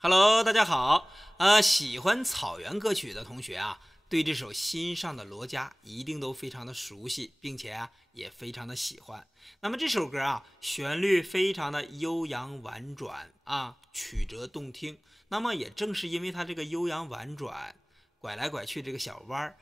Hello，大家好。呃，喜欢草原歌曲的同学啊，对这首《心上的罗家》一定都非常的熟悉，并且啊也非常的喜欢。那么这首歌啊，旋律非常的悠扬婉转啊，曲折动听。那么也正是因为它这个悠扬婉转，拐来拐去这个小弯儿，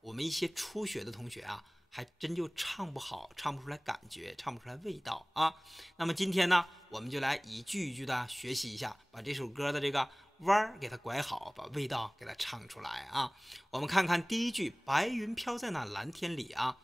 我们一些初学的同学啊。还真就唱不好，唱不出来感觉，唱不出来味道啊。那么今天呢，我们就来一句一句的学习一下，把这首歌的这个弯儿给它拐好，把味道给它唱出来啊。我们看看第一句：白云飘在那蓝天里啊，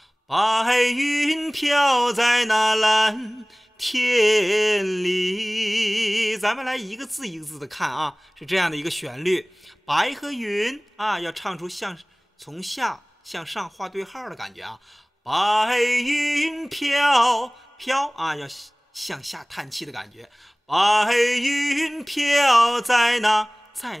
白云飘在那蓝天里。咱们来一个字一个字的看啊，是这样的一个旋律：白和云啊，要唱出像从下。向上画对号的感觉啊，白云飘飘啊，要向下叹气的感觉。白云飘在那，在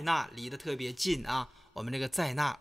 那离得特别近啊。我们这个在那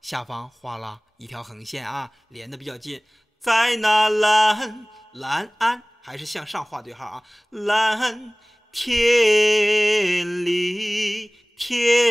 下方画了一条横线啊，连的比较近。在那蓝蓝安还是向上画对号啊，蓝天里天。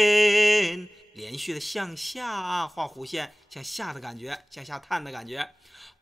连续的向下啊，画弧线，向下的感觉，向下探的感觉。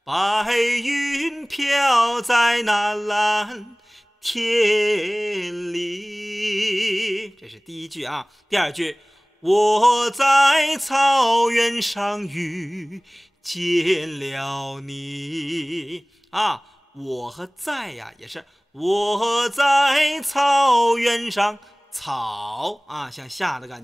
白云飘在那蓝天里，这是第一句啊。第二句，我在草原上遇见了你啊，我和在呀，也是我在草原上。草啊，向下的感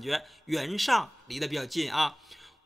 觉，原上离得比较近啊。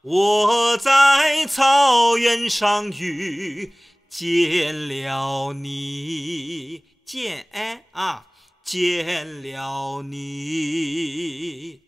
我在草原上遇见了你，见哎啊，见了你。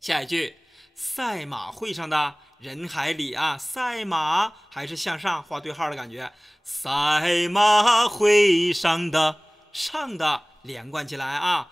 下一句，赛马会上的人海里啊，赛马还是向上画对号的感觉。赛马会上的上的连贯起来啊。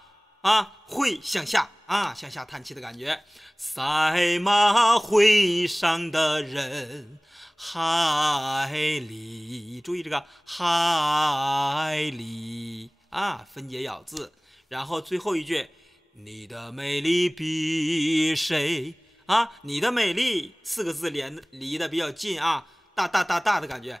啊，会向下啊，向下叹气的感觉。赛马会上的人海里，注意这个海里啊，分解咬字。然后最后一句，你的美丽比谁啊？你的美丽四个字连离得比较近啊，大大大大的感觉。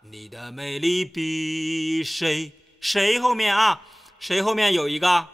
你的美丽比谁？谁后面啊？谁后面有一个？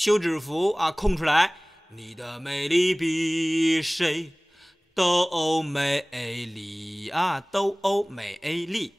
休止符啊，空出来。你的美丽比谁都美丽啊，都美丽。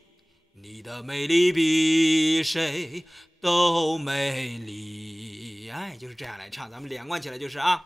你的美丽比谁都美丽。哎，就是这样来唱，咱们连贯起来就是啊。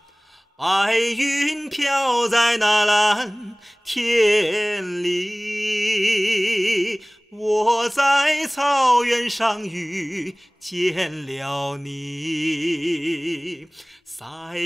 白云飘在那蓝天里。我在草原上遇见了你，赛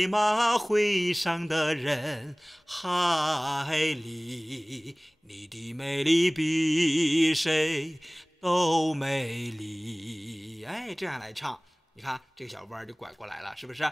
马会上的人海里，你的美丽比谁都美丽。哎，这样来唱，你看这个小弯就拐过来了，是不是？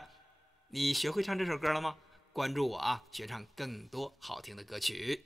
你学会唱这首歌了吗？关注我啊，学唱更多好听的歌曲。